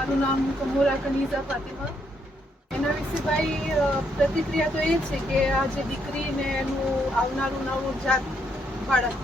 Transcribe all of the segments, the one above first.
મારું નામ કમોરા કનીઝા ફાતિમા. એના વિશે ભાઈ પ્રતિક્રિયા તો એ છે કે આ જે દીકરી ને એનું આવનારું નવું જાત બાળક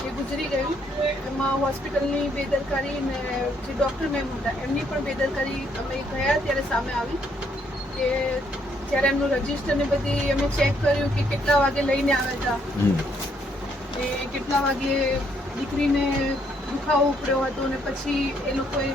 જે ગુજરી ગયું એમાં હોસ્પિટલની બેદરકારી ને જે ડૉક્ટર મેમ હતા એમની પણ બેદરકારી અમે ગયા ત્યારે સામે આવી કે જ્યારે એમનું રજિસ્ટર ને બધી અમે ચેક કર્યું કે કેટલા વાગે લઈને આવ્યા હતા. એ કેટલા વાગે દીકરીને દુખાવો ઉપડ્યો હતો ને પછી એ લોકોએ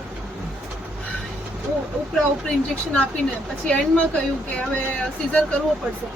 ઉપરા ઉપર ઇન્જેક્શન આપીને પછી એન્ડમાં કહ્યું કે હવે સીઝર કરવો પડશે.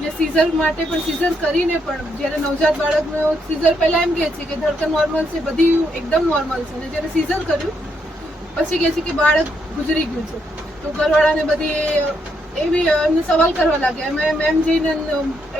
ને સીઝર માટે પણ સીઝર કરીને પણ જ્યારે નવજાત બાળકનો સીઝર પહેલાં એમ કહે છે કે ધડકન નોર્મલ છે, બધી એકદમ નોર્મલ છે. ને જ્યારે સીઝર કર્યું, પછી કહે છે કે બાળક ગુજરી ગયું છે. તો ઘરવાળાને બધી એવી એમને સવાલ કરવા લાગ્યા. એમાં મેમ જઈને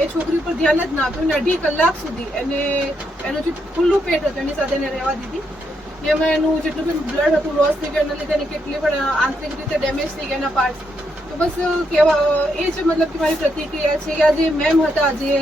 એ છોકરી પર ધ્યાન જ ના આપ્યું. ને અઢી કલાક સુધી એને એનું જે ખુલ્લું પેટ હતું એની સાથે એને રહેવા દીધી. ને એમાં એનું જેટલું બી બ્લડ હતું લોસ થઈ ગયું, એના લીધે એની કેટલી પણ આંતરિક રીતે ડેમેજ થઈ ગયા એના પાર્ટસ તો બસ કેવા એ જ મતલબ કે મારી પ્રતિક્રિયા છે કે આ જે મેમ હતા, જે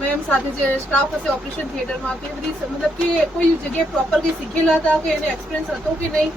મેમ સાથે જે સ્ટાફ હશે ઓપરેશન થિયેટરમાં કે બધી મતલબ કે કોઈ જગ્યાએ પ્રોપર કંઈ શીખેલા હતા કે એને એક્સપિરિયન્સ હતો કે નહીં,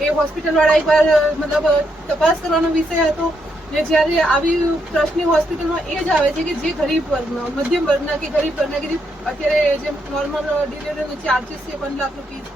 એ હોસ્પિટલવાળા એકવાર મતલબ તપાસ કરવાનો વિષય હતો. ને જ્યારે આવી ટ્રસ્ટની હોસ્પિટલમાં એ જ આવે છે કે જે ગરીબ વર્ગનો મધ્યમ વર્ગના કે ગરીબ વર્ગના કે અત્યારે જે નોર્મલ ડિલિવરીનો ચાર્જિસ છે one lakh rupees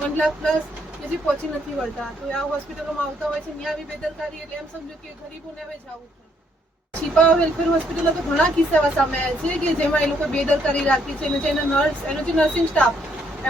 one lakh plus કે જે પહોંચી નથી વળતા. તો આ હોસ્પિટલોમાં આવતા હોય છે, ત્યાં આવી બેદરકારી એટલે એમ સમજો કે ગરીબોને હવે જવું પડે છીપા વેલફેર હોસ્પિટલમાં તો ઘણા કિસ્સાઓ સામે છે કે જેમાં એ લોકો બેદરકારી રાખી છે અને જેના નર્સ એનો જે નર્સિંગ સ્ટાફ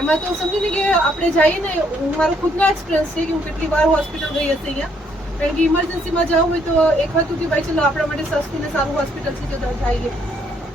એમાં તો સમજી ને કે આપણે જઈએ ને મારો ખુદનો એક્સપિરિયન્સ છે કે હું કેટલી વાર હોસ્પિટલ ગઈ હશે અહીંયા. કારણ કે ઇમરજન્સીમાં જવું હોય તો એક હતું કે ભાઈ, ચલો આપણા માટે સસ્તું ને સારું હોસ્પિટલ છે, તો જઈએ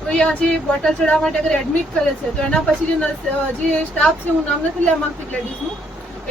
તો અહીંયા જે બોટલ ચડાવવા માટે અગર એડમિટ કરે છે, તો એના પછી જે નર્સ જે સ્ટાફ છે, હું નામ નથી લેવા માંગતી લેડીઝનું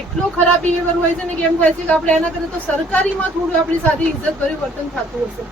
એટલો ખરાબ બિહેવિયર હોય છે ને કે એમ થાય છે કે આપણે એના કરતાં તો સરકારીમાં થોડું આપણી સાથે ઇજ્જત ભર્યું વર્તન થતું હશે.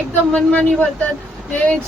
એકદમ મનમાની વર્તન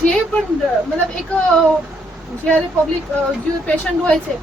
જે પણ, મતલબ એક જ્યારે પબ્લિક જે પેશન્ટ હોય છે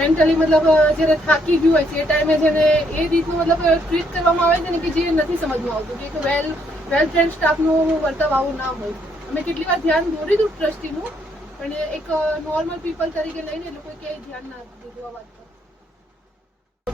મેન્ટલી મતલબ જ્યારે થાકી ગયું હોય છે, એ ટાઈમે જેને એ રીતનું મતલબ ટ્રીટ કરવામાં આવે છે ને કે જે નથી સમજમાં આવતું, કે વેલ વેલ ટ્રેન્ડ સ્ટાફનું વર્તાવ આવું ના હોય. અમે કેટલી વાર ધ્યાન દોરી દઉં ટ્રસ્ટીનું, પણ એક નોર્મલ પીપલ તરીકે લઈને એ લોકોએ ક્યાંય ધ્યાન ના દીધું આ વાત પર.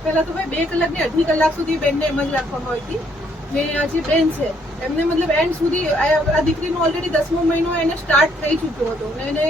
પહેલા તો ભાઈ બે કલાક ને અઢી કલાક સુધી બેનને એમ જ રાખવામાં આવી હતી. ને આ જે બેન છે, એમને મતલબ એન્ડ સુધી આ દીકરીનો ઓલરેડી દસમો મહિનો એને સ્ટાર્ટ થઈ ચૂક્યો હતો. ને એને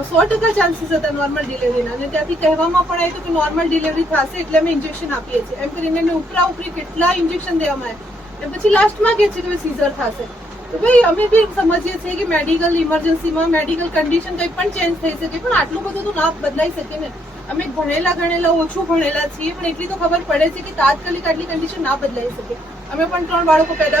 સો ટકા ચાન્સીસ હતા નોર્મલ ડિલિવરીના અને ત્યાંથી કહેવામાં પણ આવ્યું કે નોર્મલ ડિલિવરી થશે એટલે અમે ઇન્જેક્શન આપીએ છીએ. એમ કરીને એને ઉપરા ઉપરી કેટલા ઇન્જેક્શન દેવામાં આવ્યા. અને પછી લાસ્ટમાં કહે છે કે સીઝર થશે. તો ભાઈ, અમે બી સમજીએ છીએ કે મેડિકલ ઇમરજન્સીમાં મેડિકલ કન્ડિશન કંઈ પણ ચેન્જ થઈ શકે, પણ આટલું બધું તો ના બદલાઈ શકે ને. અમે ભણેલા ગણેલા, ઓછું ભણેલા છીએ, પણ એટલી તો ખબર પડે છે કે તાત્કાલિક આટલી કન્ડિશન ના બદલાઈ શકે. અમે પણ ત્રણ બાળકો પેદા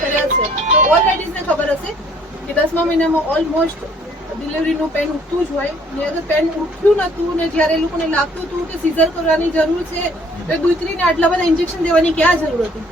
કર્યા છે. તો ઓલ લેડીઝને ખબર હશે કે દસમા મહિનામાં ઓલમોસ્ટ ડિલિવરીનું પેન ઉઠતું જ હોય. ને અગર પેન ઉઠ્યું નહોતું ને જ્યારે એ લોકોને લાગતું હતું કે સીઝર કરવાની જરૂર છે, તો ગુજરીને આટલા બધા ઇન્જેક્શન દેવાની ક્યાં જરૂર હતી?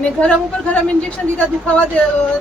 અને ગરમ ઉપર ગરમ ઇન્જેક્શન દીધા, દુખાવા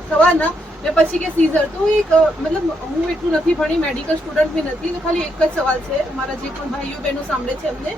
થવાના. ને પછી કે સીઝર તો એક મતલબ હું એટલું નથી ભણી મેડિકલ સ્ટુડન્ટ બી નથી તો ખાલી એક જ સવાલ છે મારા જે પણ ભાઈઓ બહેનો સાંભળે છે એમને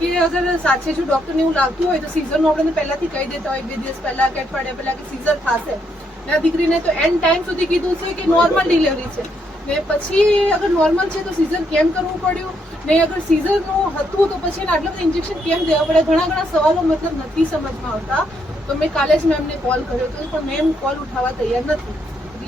કે અગર સાચે જો ડૉક્ટરને એવું લાગતું હોય તો સીઝરનું આપણે પહેલાથી કહી દેતા હોય બે દિવસ પહેલા કે અઠવાડિયા પહેલા કે સીઝર થશે ને દીકરીને તો એન્ડ ટાઈમ સુધી કીધું છે કે નોર્મલ ડિલિવરી છે. ને પછી અગર નોર્મલ છે તો સીઝર કેમ કરવું પડ્યું? ને અગર સીઝરનું હતું તો પછી એને આટલા બધા ઇન્જેક્શન કેમ દેવા પડે ઘણા ઘણા સવાલો મતલબ નથી સમજમાં આવતા. તો મેં કાલે જ મેમને કોલ કર્યો હતો પણ મેમ કોલ ઉઠાવવા તૈયાર નથી.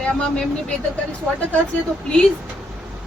એટલે આમાં મેમની બેદરકારી સો ટકા છે, તો પ્લીઝ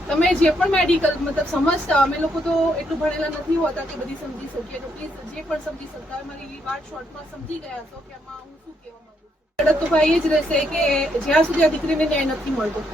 તમે જે પણ મેડિકલ મતલબ સમજતા, અમે લોકો તો એટલું ભણેલા નથી હોતા કે બધી સમજી શકીએ. તો પ્લીઝ જે પણ સમજી શકતા હોય મારી વાત શોર્ટમાં સમજી ગયા છો કે આમાં હું શું કહેવા માંગુ છું. તો ભાઈ એ જ રહેશે કે જ્યાં સુધી આ દીકરીને ન્યાય નથી મળતો,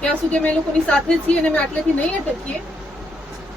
ત્યાં સુધી અમે લોકોની સાથે છીએ અને અમે આટલેથી નહીં અટકીએ.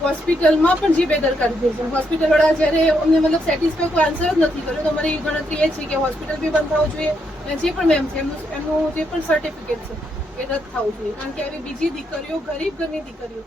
હોસ્પિટલમાં પણ જે બેદરકારી થઈ છે. હોસ્પિટલ વાળા જ્યારે અમને મતલબ સેટિસ્ફાય કોઈ આન્સર જ નથી કર્યો, તો અમારી ગણતરી એ છે કે હોસ્પિટલ બી બંધ થવું જોઈએ અને જે પણ મેમ છે, એમનું એમનું જે પણ સર્ટિફિકેટ છે, એ રદ થવું જોઈએ. કારણ કે આવી બીજી દીકરીઓ, ગરીબ ઘરની દીકરીઓ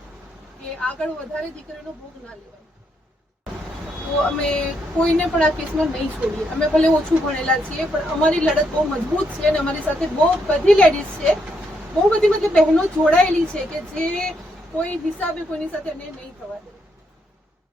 કે આગળ વધારે દીકરીનો ભોગ ના લેવાય. તો અમે કોઈને પણ આ કેસમાં નહીં છોડીએ. અમે ભલે ઓછું ભણેલા છીએ, પણ અમારી લડત બહુ મજબૂત છે અને અમારી સાથે બહુ બધી લેડીઝ છે. બહુ બધી મતલબ બહેનો જોડાયેલી છે કે જે કોઈ હિસાબે કોઈની સાથે અન્યાય નહીં થવા દે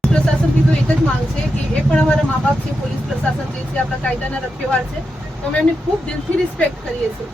પ્રશાસનથી તો એક જ માંગ છે કે એ પણ અમારા મા બાપ છે, પોલીસ પ્રશાસન જે છે, આપણા કાયદાના રખેવાળ છે. અમે એમને ખૂબ દિલથી રિસ્પેક્ટ કરીએ છીએ.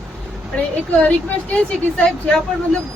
પણ એક રિક્વેસ્ટ એ છે કે સાહેબ, જ્યાં પણ મતલબ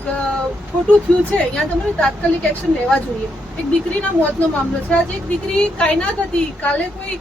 ખોટું થયું છે, ત્યાં તમારે તાત્કાલિક એક્શન લેવા જોઈએ. એક દીકરીના મોતનો મામલો છે. આજે એક દીકરી કાયનાત હતી. કાલે કોઈ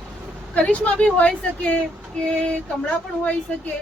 કરિશ્મા બી હોઈ શકે, કે કમળા પણ હોઈ શકે,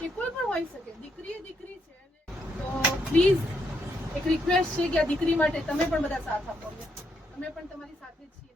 કે કોઈ પણ હોઈ શકે. દીકરી એ દીકરી છે. તો પ્લીઝ એક રિક્વેસ્ટ છે કે આ દીકરી માટે તમે પણ બધા સાથ આપો અમે પણ તમારી સાથે જ છીએ.